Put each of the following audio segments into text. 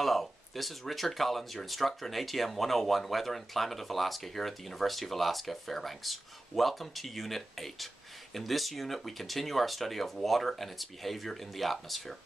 Hello, this is Richard Collins, your instructor in ATM 101 Weather and Climate of Alaska here at the University of Alaska Fairbanks. Welcome to Unit 8. In this unit we continue our study of water and its behavior in the atmosphere.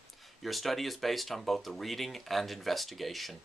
Your study is based on both the reading and investigation.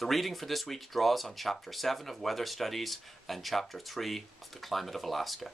The reading for this week draws on Chapter 7 of Weather Studies and Chapter 3 of the Climate of Alaska.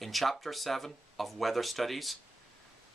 In Chapter 7 of Weather Studies,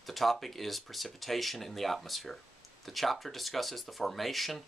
the topic is precipitation in the atmosphere. The chapter discusses the formation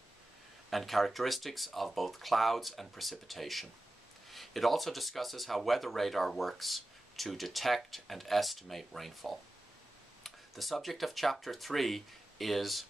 and characteristics of both clouds and precipitation. It also discusses how weather radar works to detect and estimate rainfall. The subject of Chapter 3 is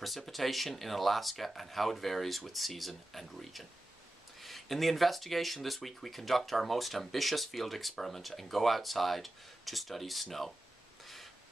precipitation in Alaska and how it varies with season and region. In the investigation this week we conduct our most ambitious field experiment and go outside to study snow.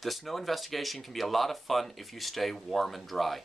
The snow investigation can be a lot of fun if you stay warm and dry.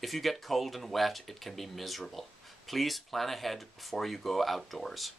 If you get cold and wet, it can be miserable. Please plan ahead before you go outdoors.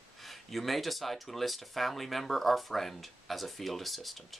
You may decide to enlist a family member or friend as a field assistant.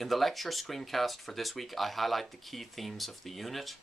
In the lecture screencast for this week, I highlight the key themes of the unit.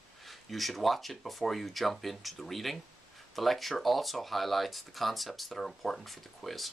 You should watch it before you jump into the reading. The lecture also highlights the concepts that are important for the quiz.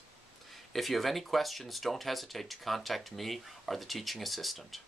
If you have any questions, don't hesitate to contact me or the teaching assistant.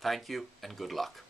Thank you and good luck.